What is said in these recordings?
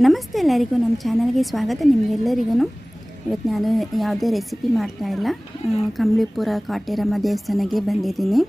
ನಮಸ್ತೆ ಎಲ್ಲರಿಗೂ, ನಮ್ಮ ಚಾನಲ್ಗೆ ಸ್ವಾಗತ. ನಿಮಗೆಲ್ಲರಿಗೂ ಇವತ್ತು ನಾನು ಯಾವುದೇ ರೆಸಿಪಿ ಮಾಡ್ತಾ ಇಲ್ಲ. ಕಂಬ್ಳಿಪುರ ಕಾಟೇರಮ್ಮ ದೇವಸ್ಥಾನಕ್ಕೆ ಬಂದಿದ್ದೀನಿ.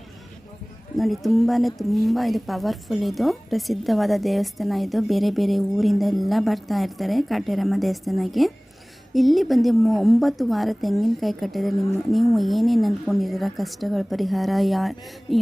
ನೋಡಿ, ತುಂಬಾ ತುಂಬ ಇದು ಪವರ್ಫುಲ್ ಇದು. ಪ್ರಸಿದ್ಧವಾದ ದೇವಸ್ಥಾನ ಇದು. ಬೇರೆ ಬೇರೆ ಊರಿಂದ ಎಲ್ಲ ಬರ್ತಾ ಇರ್ತಾರೆ ಕಾಟೇರಮ್ಮ ದೇವಸ್ಥಾನಕ್ಕೆ. ಇಲ್ಲಿ ಬಂದು ಒಂಬತ್ತು ವಾರ ತೆಂಗಿನಕಾಯಿ ಕಟ್ಟಿದ್ರೆ ನಿಮ್ಮ ನೀವು ಏನೇನು ಅಂದ್ಕೊಂಡಿದ್ದೀರ ಕಷ್ಟಗಳ ಪರಿಹಾರ, ಯಾ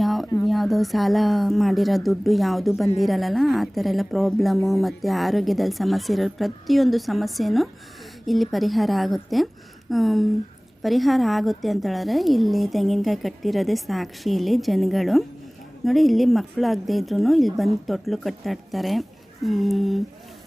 ಯಾವ ಯಾವುದೋ ಸಾಲ ಮಾಡಿರೋ ದುಡ್ಡು ಯಾವುದು ಬಂದಿರಲ್ಲ ಆ ಥರ ಎಲ್ಲ ಪ್ರಾಬ್ಲಮ್ಮು ಮತ್ತು ಆರೋಗ್ಯದಲ್ಲಿ ಸಮಸ್ಯೆ ಇರೋ ಪ್ರತಿಯೊಂದು ಸಮಸ್ಯೆನೂ ಇಲ್ಲಿ ಪರಿಹಾರ ಆಗುತ್ತೆ. ಪರಿಹಾರ ಆಗುತ್ತೆ ಅಂತ ಹೇಳಿದ್ರೆ ಇಲ್ಲಿ ತೆಂಗಿನಕಾಯಿ ಕಟ್ಟಿರೋದೇ ಸಾಕ್ಷಿ ಇಲ್ಲಿ ಜನಗಳು. ನೋಡಿ, ಇಲ್ಲಿ ಮಕ್ಕಳು ಆಗದೇ ಇದ್ರೂ ಇಲ್ಲಿ ಬಂದು ತೊಟ್ಲು ಕಟ್ಟಾಡ್ತಾರೆ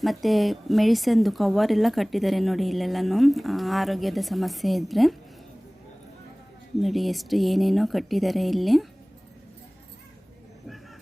ಮತ್ತು ಮೆಡಿಸನ್ದು ಕವರ್ ಎಲ್ಲ ಕಟ್ಟಿದ್ದಾರೆ ನೋಡಿ ಇಲ್ಲೆಲ್ಲನೂ. ಆರೋಗ್ಯದ ಸಮಸ್ಯೆ ಇದ್ದರೆ ನೋಡಿ ಎಷ್ಟು ಏನೇನೋ ಕಟ್ಟಿದ್ದಾರೆ ಇಲ್ಲಿ.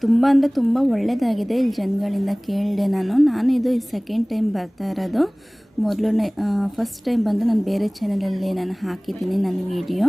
ತುಂಬ ಅಂದರೆ ತುಂಬ ಒಳ್ಳೆಯದಾಗಿದೆ ಇಲ್ಲಿ ಜನಗಳಿಂದ ಕೇಳಿದೆ ನಾನು. ನಾನು ಇದು ಸೆಕೆಂಡ್ ಟೈಮ್ ಬರ್ತಾ ಇರೋದು. ಮೊದಲನೇ ಫಸ್ಟ್ ಟೈಮ್ ಬಂದು ನಾನು ಬೇರೆ ಚಾನಲಲ್ಲಿ ನಾನು ಹಾಕಿದ್ದೀನಿ ನನ್ನ ವಿಡಿಯೋ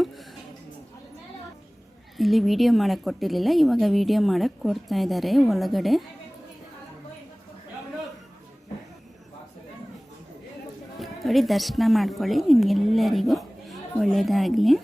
ಇಲ್ಲಿ ವಿಡಿಯೋ ಮಾಡೋಕ್ಕೆ ಕೊಟ್ಟಿರಲಿಲ್ಲ, ಇವಾಗ ವಿಡಿಯೋ ಮಾಡೋಕ್ಕೆ ಕೊಡ್ತಾ ಇದ್ದಾರೆ ಒಳಗಡೆ. ನೋಡಿ, ದರ್ಶನ ಮಾಡ್ಕೊಳ್ಳಿ ನಿಮಗೆಲ್ಲರಿಗೂ. ಒಳ್ಳೆಯದಾಗಲಿ.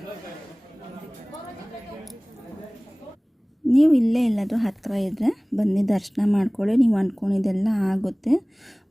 ನೀವು ಇಲ್ಲೇ ಎಲ್ಲಾದರೂ ಹತ್ತಿರ ಇದ್ದರೆ ಬನ್ನಿ, ದರ್ಶನ ಮಾಡ್ಕೊಳ್ಳಿ. ನೀವು ಅಂದ್ಕೊಂಡಿದ್ದೆಲ್ಲ ಆಗುತ್ತೆ.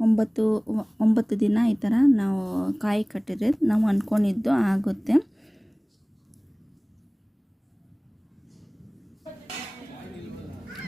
ಒಂಬತ್ತು ಒಂಬತ್ತು ದಿನ ಈ ಥರ ನಾವು ಕಾಯಿ ಕಟ್ಟಿದ್ರೆ ನಾವು ಅಂದ್ಕೊಂಡಿದ್ದು ಆಗುತ್ತೆ.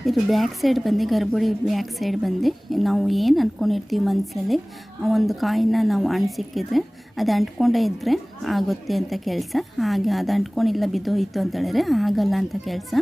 ಇದು ಬ್ಯಾಕ್ ಸೈಡ್ ಬಂದು ಗರ್ಭುಡಿ ಬ್ಯಾಕ್ ಸೈಡ್ ಬಂದು. ನಾವು ಏನು ಅಂದ್ಕೊಂಡಿರ್ತೀವಿ ಮನಸ್ಸಲ್ಲಿ ಆ ಒಂದು ಕಾಯಿನ ನಾವು ಅಣ್ ಸಿಕ್ಕಿದ್ರೆ ಅದು ಅಂಟ್ಕೊಂಡೇ ಇದ್ದರೆ ಆಗುತ್ತೆ ಅಂತ ಕೆಲಸ. ಹಾಗೆ ಅದು ಅಂಟ್ಕೊಂಡಿಲ್ಲ ಬಿದ್ದೋಯಿತು ಅಂತ ಹೇಳಿದ್ರೆ ಆಗಲ್ಲ ಅಂತ ಕೆಲಸ.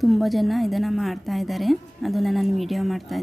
ತುಂಬ ಜನ ಇದನ್ನು ಮಾಡ್ತಾಯಿದ್ದಾರೆ ಅದನ್ನು ನಾನು ವಿಡಿಯೋ ಮಾಡ್ತಾ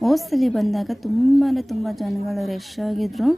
ಹೋದ್ಸಲಿ ಬಂದಾಗ ತುಂಬಾ ತುಂಬ ಜನಗಳು ರಶ್ ಆಗಿದ್ರು.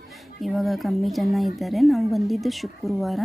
ಇವಾಗ ಕಮ್ಮಿ ಜನ ಇದ್ದಾರೆ. ನಾವು ಬಂದಿದ್ದು ಶುಕ್ರವಾರ.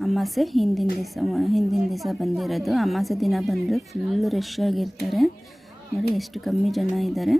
ಅಮಾಸೆ ಹಿಂದಿನ ದಿವಸ ಹಿಂದಿನ ದಿವಸ ಬಂದಿರೋದು. ಅಮಾಸೆ ದಿನ ಬಂದರೆ ಫುಲ್ ರಶ್ ಆಗಿರ್ತಾರೆ. ನೋಡಿ ಎಷ್ಟು ಕಮ್ಮಿ ಜನ ಇದ್ದಾರೆ.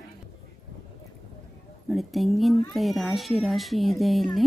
ನೋಡಿ ತೆಂಗಿನಕಾಯಿ ರಾಶಿ ರಾಶಿ ಇದೆ ಇಲ್ಲಿ.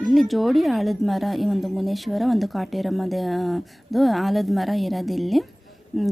ಇಲ್ಲಿ ಜೋಡಿ ಆಲದ ಮರ ಈ ಒಂದು ಮುನೇಶ್ವರ ಒಂದು ಕಾಟೇರಮ್ಮ ಅದು ಆಲದ ಮರ ಇರೋದಿಲ್ಲಿ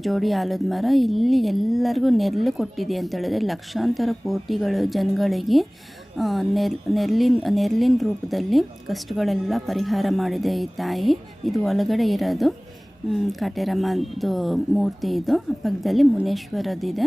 ಜೋಡಿ ಆಲದ ಮರ. ಇಲ್ಲಿ ಎಲ್ಲರಿಗೂ ನೆರಳು ಕೊಟ್ಟಿದೆ ಅಂತ ಹೇಳಿದ್ರೆ ಲಕ್ಷಾಂತರ ಕೋಟಿಗಳು ಜನಗಳಿಗೆ ನೆರ್, ನೆರಳಿನ ನೆರಳಿನ ರೂಪದಲ್ಲಿ ಕಷ್ಟಗಳೆಲ್ಲ ಪರಿಹಾರ ಮಾಡಿದೆ ಈ ತಾಯಿ. ಇದು ಒಳಗಡೆ ಇರೋದು ಕಾಟೇರಮ್ಮದು ಮೂರ್ತಿ ಇದು. ಪಕ್ಕದಲ್ಲಿ ಮುನೇಶ್ವರದಿದೆ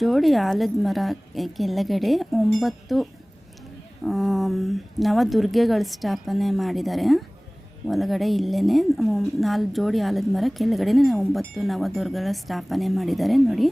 ಜೋಡಿ ಆಲದ ಮರ ಕೆಳಗಡೆ ಒಂಬತ್ತು ನವದುರ್ಗೆಗಳು ಸ್ಥಾಪನೆ ಮಾಡಿದ್ದಾರೆ. ಒಳಗಡೆ ಇಲ್ಲೇ ನಾಲ್ಕು ಜೋಡಿ ಆಲದ ಮರ ಕೆಳಗಡೆನೇ ಒಂಬತ್ತು ನವದುರ್ಗಗಳ ಸ್ಥಾಪನೆ ಮಾಡಿದ್ದಾರೆ, ನೋಡಿ.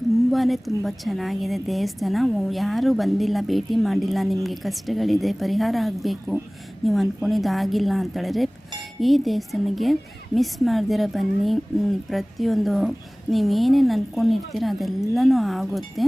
ತುಂಬಾ ತುಂಬ ಚೆನ್ನಾಗಿದೆ ದೇವಸ್ಥಾನ. ಯಾರು ಬಂದಿಲ್ಲ, ಭೇಟಿ ಮಾಡಿಲ್ಲ, ನಿಮಗೆ ಕಷ್ಟಗಳಿದೆ, ಪರಿಹಾರ ಆಗಬೇಕು, ನೀವು ಅಂದ್ಕೊಂಡಿದ್ದು ಆಗಿಲ್ಲ ಅಂತ ಹೇಳಿದ್ರೆ, ಈ ದೇವಸ್ಥಾನಕ್ಕೆ ಮಿಸ್ ಮಾಡ್ದಿರ ಬನ್ನಿ. ಪ್ರತಿಯೊಂದು ನೀವೇನೇನು ಅಂದ್ಕೊಂಡಿರ್ತೀರ ಅದೆಲ್ಲನೂ ಆಗುತ್ತೆ.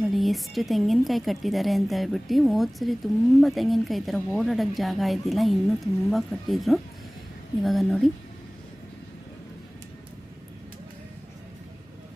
ನೋಡಿ, ಎಷ್ಟು ತೆಂಗಿನಕಾಯಿ ಕಟ್ಟಿದ್ದಾರೆ ಅಂತ ಹೇಳ್ಬಿಟ್ಟು ಹೋದ್ಸರಿ ತುಂಬ ತೆಂಗಿನಕಾಯಿ ಥರ ಓಡಾಡೋಕ್ಕೆ ಜಾಗ ಇದ್ದಿಲ್ಲ, ಇನ್ನೂ ತುಂಬ ಕಟ್ಟಿದ್ರು. ಇವಾಗ ನೋಡಿ.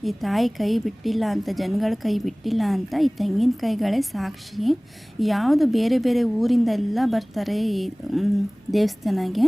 ಈ ತಾಯಿ ಕೈ ಬಿಟ್ಟಿಲ್ಲ ಅಂತ, ಜನಗಳ ಕೈ ಬಿಟ್ಟಿಲ್ಲ ಅಂತ ಈ ತೆಂಗಿನಕಾಯಿಗಳೇ ಸಾಕ್ಷಿ. ಯಾವುದು ಬೇರೆ ಬೇರೆ ಊರಿಂದ ಎಲ್ಲ ಬರ್ತಾರೆ ಈ ದೇವಸ್ಥಾನಕ್ಕೆ.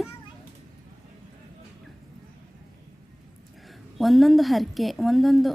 ಒಂದೊಂದು ಹರಕೆ, ಒಂದೊಂದು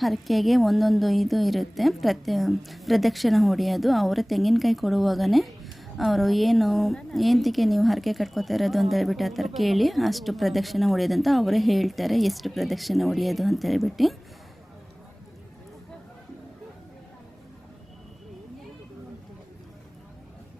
ಹರಕೆಗೆ ಒಂದೊಂದು ಇದು ಇರುತ್ತೆ. ಪ್ರತಿ ಪ್ರದಕ್ಷಿಣೆ ಹೊಡೆಯೋದು. ಅವರ ತೆಂಗಿನಕಾಯಿ ಕೊಡುವಾಗನೇ ಅವರು ಏನು ಏನ್ತಿಕೆ ನೀವು ಹರಕೆ ಕಟ್ಕೋತಾ ಇರೋದು ಅಂತ ಹೇಳ್ಬಿಟ್ಟು ಆ ಥರ ಕೇಳಿ ಅಷ್ಟು ಪ್ರದಕ್ಷಿಣೆ ಅಂತ ಅವರೇ ಹೇಳ್ತಾರೆ. ಎಷ್ಟು ಪ್ರದಕ್ಷಿಣೆ ಹೊಡೆಯೋದು ಅಂತ ಹೇಳ್ಬಿಟ್ಟು.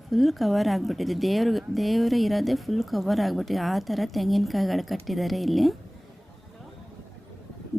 ಫುಲ್ ಕವರ್ ಆಗಿಬಿಟ್ಟಿದೆ. ದೇವ್ರ, ದೇವರೇ ಇರೋದೇ ಫುಲ್ ಕವರ್ ಆಗಿಬಿಟ್ಟಿದೆ. ಆ ಥರ ತೆಂಗಿನಕಾಯಿಗಳು ಕಟ್ಟಿದ್ದಾರೆ ಇಲ್ಲಿ.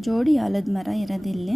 ಜೋಡಿ ಆಲದ ಮರ ಇರೋದಿಲ್ಲ.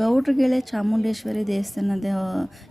ಗೌಡ್ರಗೆಳೆ ಚಾಮುಂಡೇಶ್ವರಿ ದೇವಸ್ಥಾನದ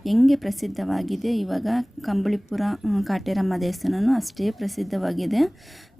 ಹೆಂಗೆ ಪ್ರಸಿದ್ಧವಾಗಿದೆ? ಇವಾಗ ಕಂಬಳಿಪುರ ಕಾಟೇರಮ್ಮ ದೇವಸ್ಥಾನವೂ ಅಷ್ಟೇ ಪ್ರಸಿದ್ಧವಾಗಿದೆ.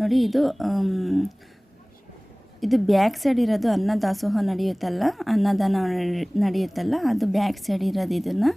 ನೋಡಿ, ಇದು ಇದು ಬ್ಯಾಕ್ ಸೈಡ್ ಇರೋದು ಅನ್ನ ದಾಸೋಹ ನಡೆಯುತ್ತಲ್ಲ, ಅನ್ನದಾನ ನಡೆಯುತ್ತಲ್ಲ, ಅದು ಬ್ಯಾಕ್ ಸೈಡ್ ಇರೋದು ಇದನ್ನು.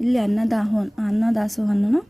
ಇಲ್ಲಿ ಅನ್ನದಾಹ ಅನ್ನದಾಸೋಹವನ್ನು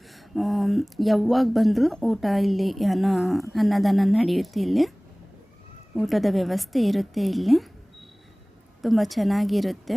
ಯಾವಾಗ ಬಂದರೂ ಊಟ ಇಲ್ಲಿ ಅನ್ನ, ಅನ್ನದಾನ ನಡೆಯುತ್ತೆ ಇಲ್ಲಿ. ಊಟದ ವ್ಯವಸ್ಥೆ ಇರುತ್ತೆ ಇಲ್ಲಿ. ತುಂಬ ಚೆನ್ನಾಗಿರುತ್ತೆ.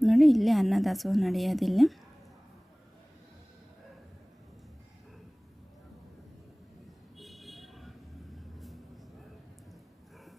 ನೋಡಿ, ಇಲ್ಲಿ ಅನ್ನದಾಸೋಹ ನಡೆಯೋದಿಲ್ಲ.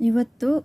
ಇವತ್ತು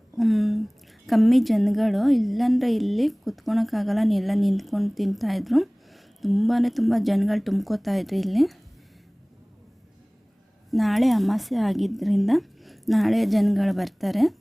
ಕಮ್ಮಿ ಜನಗಳು ಇಲ್ಲಾಂದ್ರೆ ಇಲ್ಲಿ ಕುತ್ಕೊಳಕ್ಕಾಗಲ್ಲ ಎಲ್ಲ ನಿಂತ್ಕೊಂಡು ತಿಂತಾಯಿದ್ರು ತುಂಬಾ ತುಂಬ ಜನಗಳು ತುಂಬ್ಕೋತಾ ಇದ್ರು ಇಲ್ಲಿ. ನಾಳೆ ಅಮಾವಾಸ್ಯೆ ಆಗಿದ್ದರಿಂದ ನಾಳೆ ಜನಗಳು ಬರ್ತಾರೆ.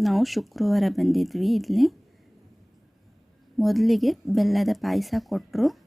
ನಾವು ಶುಕ್ರವಾರ ಬಂದಿದ್ವಿ ಇಲ್ಲಿ. ಮೊದಲಿಗೆ ಬೆಲ್ಲದ ಪಾಯಸ ಕೊಟ್ಟರು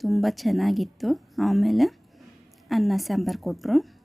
ತುಂಬ ಚೆನ್ನಾಗಿತ್ತು. ಆಮೇಲೆ ಅನ್ನ ಸಾಂಬಾರು ಕೊಟ್ಟರು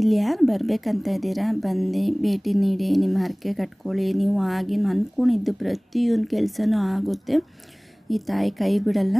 ಇಲ್ಲಿ ಯಾರು ಬರಬೇಕಂತ ಇದ್ದೀರಾ? ಬಂದು ಭೇಟಿ ನೀಡಿ, ನಿಮ್ಮ ಹರಕೆ ಕಟ್ಕೊಳ್ಳಿ. ನೀವು ಆಗಿನ ಅಂದ್ಕೊಂಡಿದ್ದು ಪ್ರತಿಯೊಂದು ಕೆಲಸನೂ ಆಗುತ್ತೆ. ಈ ತಾಯಿ ಕೈ ಬಿಡಲ್ಲ.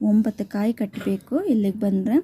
ಒಂಬತ್ತು ಕಾಯಿ ಕಟ್ಟಬೇಕು ಇಲ್ಲಿಗೆ ಬಂದರೆ.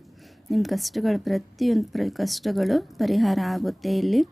ನಿಮ್ಮ ಕಷ್ಟಗಳು, ಪ್ರತಿಯೊಂದು ಪ್ರ ಕಷ್ಟಗಳು ಪರಿಹಾರ ಆಗುತ್ತೆ ಇಲ್ಲಿ.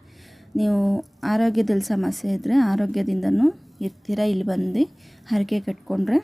ನೀವು ಆರೋಗ್ಯದಲ್ಲಿ ಸಮಸ್ಯೆ ಇದ್ದರೆ ಆರೋಗ್ಯದಿಂದನೂ ಇರ್ತೀರ ಇಲ್ಲಿ ಬಂದು ಹರಕೆ ಕಟ್ಕೊಂಡ್ರೆ?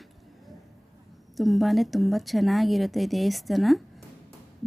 ತುಂಬಾ ತುಂಬ ಚೆನ್ನಾಗಿರುತ್ತೆ ಈ ದೇವಸ್ಥಾನ.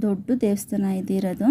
ದೊಡ್ಡ ದೇವಸ್ಥಾನ ಇದಿರೋದು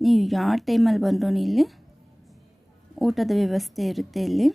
ನೀವು ಯಾವ ಟೈಮಲ್ಲಿ ಬಂದರೂ ಇಲ್ಲಿ ಊಟದ ವ್ಯವಸ್ಥೆ ಇರುತ್ತೆ ಇಲ್ಲಿ.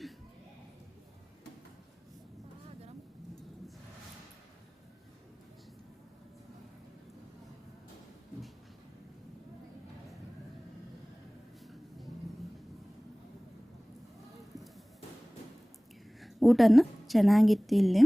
ಊಟನ ಚೆನ್ನಾಗಿತ್ತು ಇಲ್ಲಿ.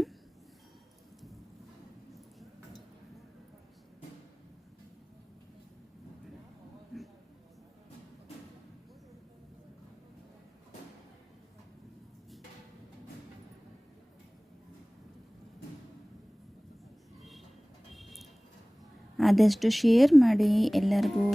ಆದಷ್ಟು ಶೇರ್ ಮಾಡಿ, ಎಲ್ಲರಿಗೂ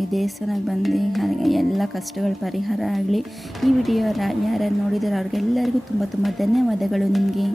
ಈ ದೇವಸ್ಥಾನಕ್ಕೆ ಬಂದು ಹಾಗೆ ಎಲ್ಲ ಕಷ್ಟಗಳು ಪರಿಹಾರ ಆಗಲಿ. ಈ ವಿಡಿಯೋ ಯಾರ್ಯಾರು ನೋಡಿದಾರೋ ಅವ್ರಿಗೆಲ್ಲರಿಗೂ ತುಂಬ ತುಂಬ ಧನ್ಯವಾದಗಳು ನಿಮಗೆ.